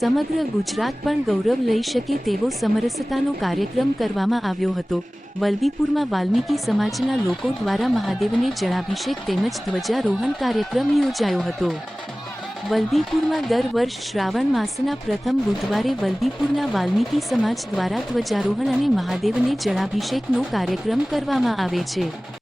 સમગ્ર ગુજરાત પણ ગૌરવ લઈ શકે તેવો સમરસતાનો કાર્યક્રમ કરવામાં આવ્યો હતો. વલભીપુરમાં વાલ્મીકી સમાજના લોકો દ્વારા મહાદેવને જળાભિષેક તેમજ ધ્વજારોહણ કાર્યક્રમ યોજાયો હતો. વલભીપુરમાં દર વર્ષ શ્રાવણ માસના પ્રથમ બુધવારે વલભીપુરના વાલ્મીકી સમાજ દ્વારા ધ્વજારોહણ અને મહાદેવને જળાભિષેકનો કાર્યક્રમ કરવામાં આવે છે.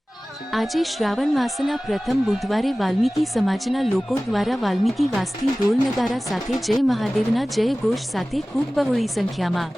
આજે શ્રાવણ માસના પ્રથમ બુધવારે વાલ્મીકી સમાજના લોકો દ્વારા વાલ્મીકી વાસથી ઢોલ નગારા સાથે જય મહાદેવના જય ઘોષ સાથે ખૂબ બહોળી સંખ્યામાં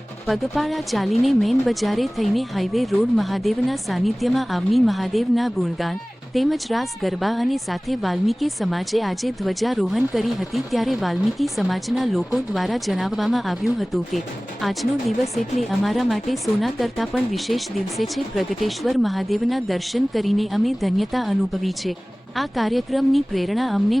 પગપાળા ચાલીને મેન બજારે થઈને હાઈવે રોડ મહાદેવના સાનિધ્યમાં આવની મહાદેવના ગુણગાન તેમજ રાસ, ગરબા અને સાથે વાલ્મીકી સમાજે આજે ધ્વજારોહણ કરી હતી ત્યારે વાલ્મીકી સમાજના લોકો દ્વારા જણાવવામાં આવ્યું હતું કે, આજનો દિવસ એટલે અમારા માટે સોના કરતાં પણ વિશેષ દિવસે છે. પ્રગટેશ્વર મહાદેવના દર્શન કરીને અમે ધન્યતા અનુભવી છે. આ કાર્યક્રમની પ્રેરણા અમને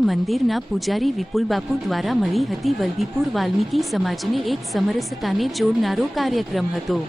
મંદિરના પૂજારી વિપુલ બાપુ દ્વારા મળી હતી. વલભીપુર વાલ્મીકી સમાજને એક સમરસતાને જોડનારો કાર્યક્રમ હતો.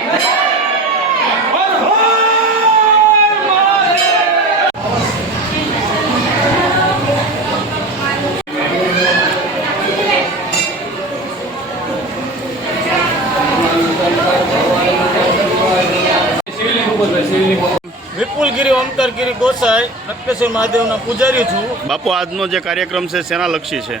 વિપુલગીરી ગિરી ગોસાઈ રક્તેશ્વર મહાદેવના પૂજારી છું. બાપુ આજનો જે કાર્યક્રમ છે શેના લક્ષી છે?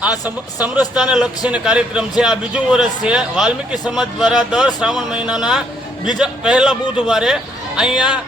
આ સમ- સમરસતાને લક્ષીને કાર્યક્રમ છે. આ બીજું વર્ષ છે. વાલ્મીકી સમાજ દ્વારા દર શ્રાવણ મહિનાના બીજા પહેલા બુધવારે અહીંયા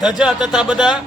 ધજા તથા બધા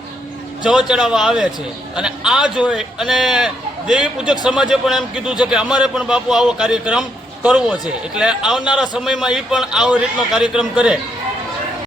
જવ ચડાવવા આવે છે. અને આ જોઈ અને દેવી પૂજક સમાજે પણ એમ કીધું છે કે અમારે પણ બાપુ આવો કાર્યક્રમ કરવો છે. એટલે આવનારા સમયમાં એ પણ આવો રીતનો કાર્યક્રમ કરે.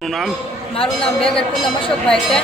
નામ? મારું નામ બેગર પૂનમ અશોકભાઈ છે.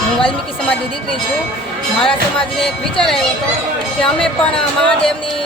હું વાલ્મીકી સમાજની દીકરી છું. મારા સમાજને એક વિચાર આવ્યો હતો કે અમે પણ મહાદેવની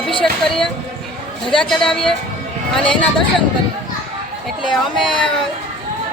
અભિષેક કરીએ, ધજા ચડાવીએ અને એના દર્શન કરીએ. એટલે અમે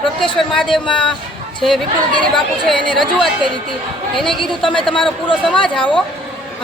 પ્રત્યેશ્વર મહાદેવમાં જે વિપુલગીરી બાપુ છે એને રજૂઆત કરી હતી. એને કીધું, તમે તમારો પૂરો સમાજ આવો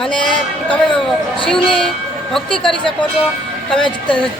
અને તમે શિવની ભક્તિ કરી શકો છો, તમે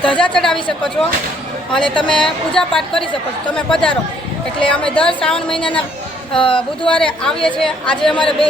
ધજા ચડાવી શકો છો અને તમે પૂજા પાઠ કરી શકો છો, તમે પધારો. એટલે અમે દર શ્રાવણ મહિનાના બુધવારે આવીએ છીએ. આજે અમારે બે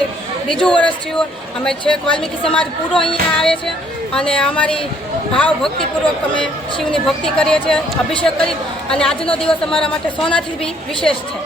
બીજું વર્ષ થયું. અમે છેક વાલ્મીકી સમાજ પૂરો અહીંયા આવે છે અને અમારી ભાવ ભક્તિપૂર્વક અમે શિવની ભક્તિ કરીએ છીએ અભિષેક કરી અને આજનો દિવસ અમારા માટે સોનાથી બી વિશેષ છે.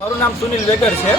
મારું નામ સુનિલ વેગર છે.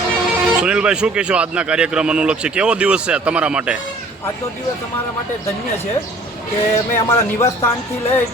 સુનિલભાઈ શું કહેશો આજના કાર્યક્રમ અનુલક્ષે? કેવો દિવસ છે તમારા માટે? આજનો દિવસ અમારા માટે ધન્ય છે કે અમે અમારા નિવાસ સ્થાનથી લઈ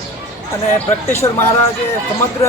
અને પ્રગટેશ્વર મહારાજે સમગ્ર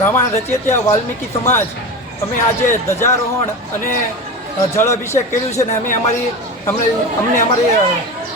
રામાયણ રચયિતા વાલ્મીકી સમાજ અમે આજે ધ્વજારોહણ અને જળ અભિષેક કર્યું છે ને અમે અમારી અમને અમને અમારી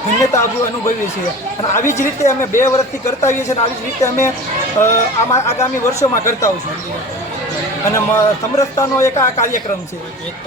ધન્યતા અનુભવીએ છીએ. અને આવી જ રીતે અમે બે વર્ષથી કરતા આવીએ છીએ અને આવી જ રીતે અમે આમાં આગામી વર્ષોમાં કરતા આવશું અને સમરસતાનો એક આ કાર્યક્રમ છે.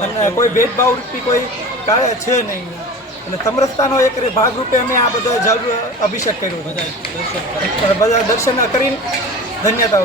અને કોઈ ભેદભાવ રૂપી કોઈ કાર્ય છે નહીં. અને સમરસતાનો એક ભાગરૂપે અમે આ બધા જળ અભિષેક કર્યો. બધા દર્શન કરીને ધન્યતા